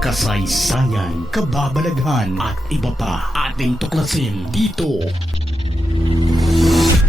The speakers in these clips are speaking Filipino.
kasaysayan, kababalaghan at iba pa ating tuklasin dito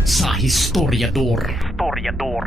sa Historiador. Historiador.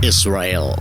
Israel,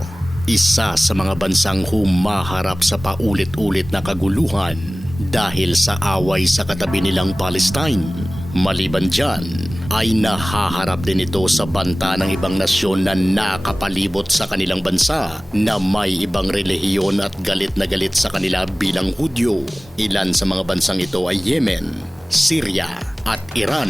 isa sa mga bansang humaharap sa paulit-ulit na kaguluhan dahil sa away sa katabi nilang Palestine. Maliban dyan, ay nahaharap din ito sa banta ng ibang nasyon na nakapalibot sa kanilang bansa na may ibang relihiyon at galit na galit sa kanila bilang Hudyo. Ilan sa mga bansang ito ay Yemen, Syria at Iran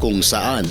kung saan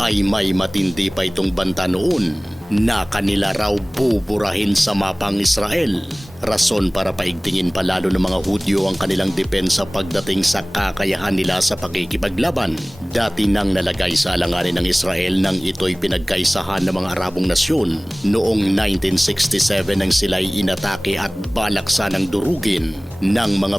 ay may matindi pa itong banta noon na kanila raw buburahin sa mapang Israel. Rason para paigtingin pa lalo ng mga Hudyo ang kanilang depensa pagdating sa kakayahan nila sa pakikipaglaban. Dati nang nalagay sa alanganin ng Israel nang ito'y pinagkaisahan ng mga Arabong nasyon noong 1967 nang sila'y inatake at balak sanang durugin ng mga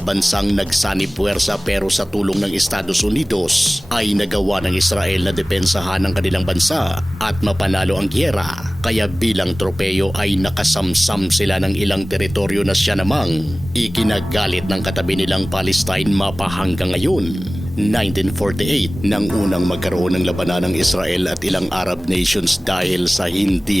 bansang nagsanib puwersa pero sa tulong ng Estados Unidos ay nagawa ng Israel na depensahan ng kanilang bansa at mapanalo ang gyera. Kaya bilang tropeyo ay nakasamsam sila ng ilang teritoryo na siya namang ikinagalit ng katabi nilang Palestine mapa hanggang ngayon. 1948 nang unang magkaroon ng labanan ng Israel at ilang Arab nations dahil sa hindi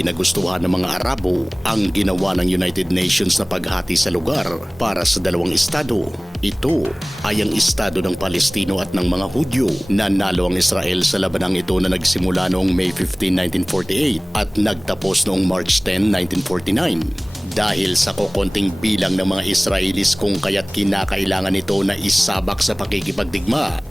nagustuhan ng mga Arabo ang ginawa ng United Nations na paghati sa lugar para sa dalawang estado. Ito ay ang estado ng Palestino at ng mga Hudyo. Nanalo ang Israel sa labanang ito na nagsimula noong May 15, 1948 at nagtapos noong March 10, 1949 dahil sa kukonting bilang ng mga Israelis kung kaya't kinakailangan ito na isabak sa pakikipagdigma,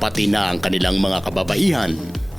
pati na ang kanilang mga kababaihan.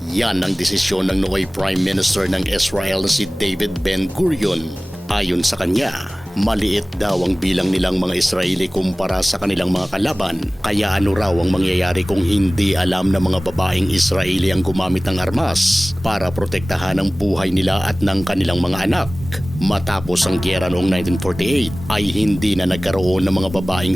Yan ang desisyon ng nooy Prime Minister ng Israel na si David Ben-Gurion. Ayon sa kanya, maliit daw ang bilang nilang mga Israeli kumpara sa kanilang mga kalaban. Kaya ano raw ang mangyayari kung hindi alam ng mga babaeng Israeli ang gumamit ng armas para protektahan ang buhay nila at ng kanilang mga anak. Matapos ang gyera noong 1948 ay hindi na nagkaroon ng mga babaeng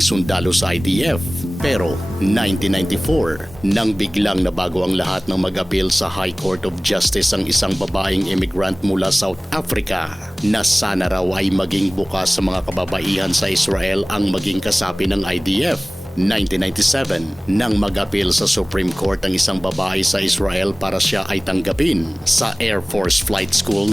sundalo sa IDF. Pero 1994, nang biglang nabago ang lahat ng mag-appeal sa High Court of Justice ang isang babaeng immigrant mula South Africa na sana raw ay maging bukas sa mga kababaihan sa Israel ang maging kasapi ng IDF. 1997 nang mag-appeal sa Supreme Court ang isang babae sa Israel para siya ay tanggapin sa Air Force Flight School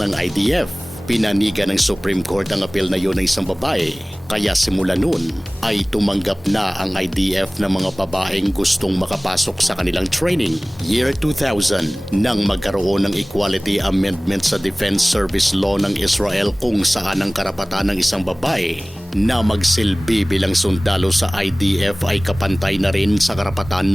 ng IDF. Pinanigan ng Supreme Court ang appeal na yun ng isang babae. Kaya simula noon ay tumanggap na ang IDF ng mga babaeng gustong makapasok sa kanilang training. Year 2000 nang magkaroon ng Equality Amendment sa Defense Service Law ng Israel kung saan ang karapatan ng isang babae na magsilbi bilang sundalo sa IDF ay kapantay na rin sa karapatan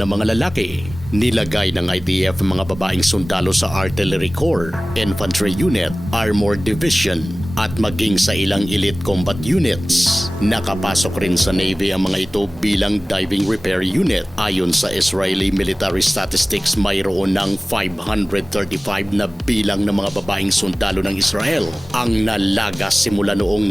ng mga lalaki. Nilagay ng IDF mga babaeng sundalo sa Artillery Corps, Infantry Unit, Armored Division, at maging sa ilang elite combat units. Nakapasok rin sa Navy ang mga ito bilang diving repair unit. Ayon sa Israeli military statistics, mayroon ng 535 na bilang ng mga babaeng sundalo ng Israel ang nalagas simula noong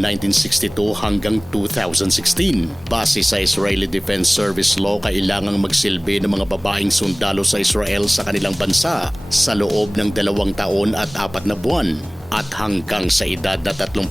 1962 hanggang 2016. Base sa Israeli Defense Service Law, kailangang magsilbi ng mga babaeng sundalo sa Israel sa kanilang bansa sa loob ng dalawang taon at apat na buwan at hanggang sa edad na 38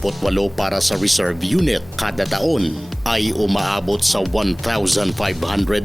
para sa reserve unit kada taon ay umaabot sa 1,500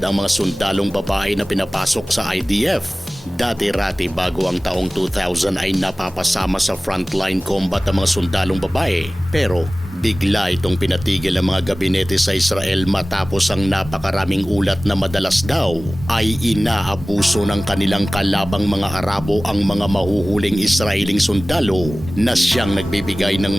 ang mga sundalong babae na pinapasok sa IDF. Dati-rati bago ang taong 2000 ay napapasama sa frontline combat ang mga sundalong babae pero Bigla itong pinatigil ng mga gabinete sa Israel matapos ang napakaraming ulat na madalas daw ay inaabuso ng kanilang kalabang mga Arabo ang mga mahuhuling Israeling sundalo na siyang nagbibigay ng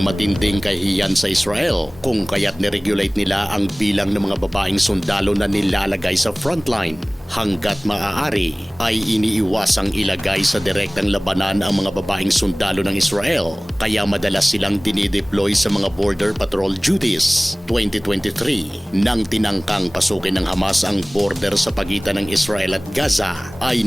matinding kahiyan sa Israel kung kaya't niregulate nila ang bilang ng mga babaeng sundalo na nilalagay sa frontline hanggat maaari ay iniiwasang ilagay sa direktang labanan ang mga babaeng sundalo ng Israel kaya madalas silang dinideploy sa mga border patrol duties. 2023, nang tinangkang pasukin ng Hamas ang border sa pagitan ng Israel at Gaza, ay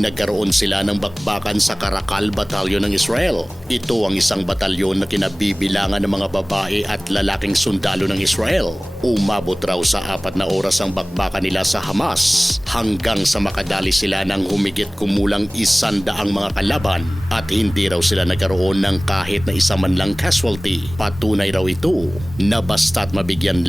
nagkaroon sila ng bakbakan sa Karakal Batalyon ng Israel. Ito ang isang batalyon na kinabibilangan ng mga babae at lalaking sundalo ng Israel. Umabot raw sa apat na oras ang bakbakan nila sa Hamas hanggang sa makadali sila ng humigit kumulang isandaang mga kalaban at hindi raw sila nagkaroon ng kahit na isa man lang casualty. Patunay raw ito na basta't mabigyan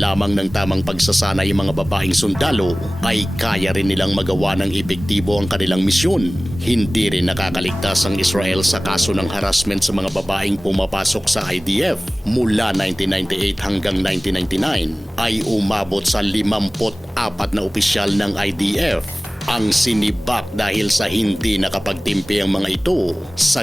lamang ng tamang pagsasanay ang mga babaeng sundalo ay kaya rin nilang magawa ng epektibo ang kanilang misyon. Hindi rin nakakaligtas ang Israel sa kaso ng harassment sa mga babaeng pumapasok sa IDF. Mula 1998 hanggang 1999 ay umabot sa 54 na opisyal ng IDF ang sinibak dahil sa hindi nakapagtimpi ang mga ito sa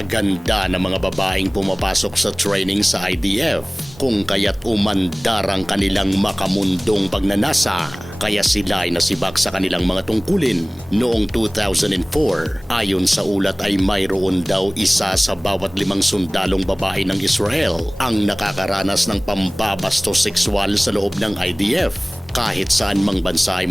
ganda ng mga babaeng pumapasok sa training sa IDF kung kaya't umandar ang kanilang makamundong pagnanasa kaya sila ay nasibak sa kanilang mga tungkulin. Noong 2004, ayon sa ulat ay mayroon daw isa sa bawat limang sundalong babae ng Israel ang nakakaranas ng pambabastos sexual sa loob ng IDF kahit saan mang bansa ay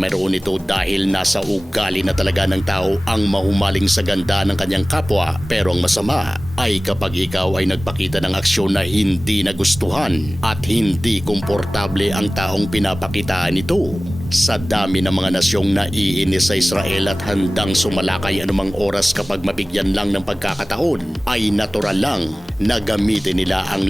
mayroon ito dahil nasa ugali na talaga ng tao ang mahumaling sa ganda ng kanyang kapwa. Pero ang masama ay kapag ikaw ay nagpakita ng aksyon na hindi nagustuhan at hindi komportable ang taong pinapakitaan nito. Sa dami ng mga nasyong naiinis sa Israel at handang sumalakay anumang oras kapag mabigyan lang ng pagkakataon, ay natural lang na gamitin nila ang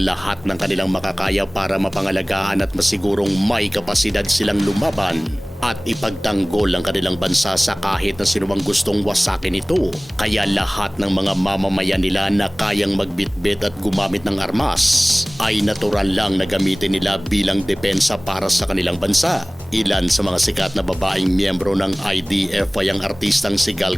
lahat ng kanilang makakaya para mapangalagaan at masigurong may kapasidad silang lumaban at ipagtanggol ang kanilang bansa sa kahit na sinumang gustong wasakin ito. Kaya lahat ng mga mamamayan nila na kayang magbitbit at gumamit ng armas ay natural lang na gamitin nila bilang depensa para sa kanilang bansa. Ilan sa mga sikat na babaeng miyembro ng IDF ay ang artistang si Gal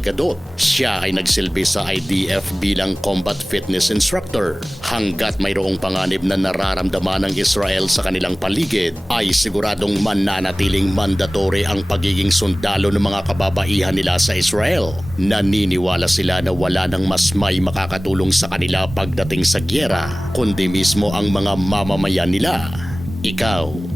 Gadot. Siya ay nagsilbi sa IDF bilang combat fitness instructor. Hanggat mayroong panganib na nararamdaman ng Israel sa kanilang paligid, ay siguradong mananatiling mandatory ang pagiging sundalo ng mga kababaihan nila sa Israel. Naniniwala sila na wala nang mas may makakatulong sa kanila pagdating sa gyera, kundi mismo ang mga mamamayan nila. Ikaw,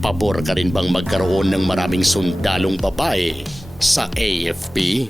pabor ka rin bang magkaroon ng maraming sundalong babae sa AFP?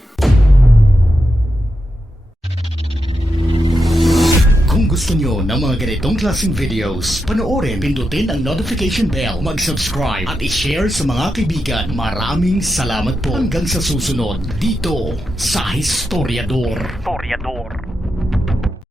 Kung gusto nyo ng mga ganitong klaseng videos, panoorin, pindutin ang notification bell, mag-subscribe at i-share sa mga kaibigan. Maraming salamat po hanggang sa susunod dito sa Historiador. Historiador.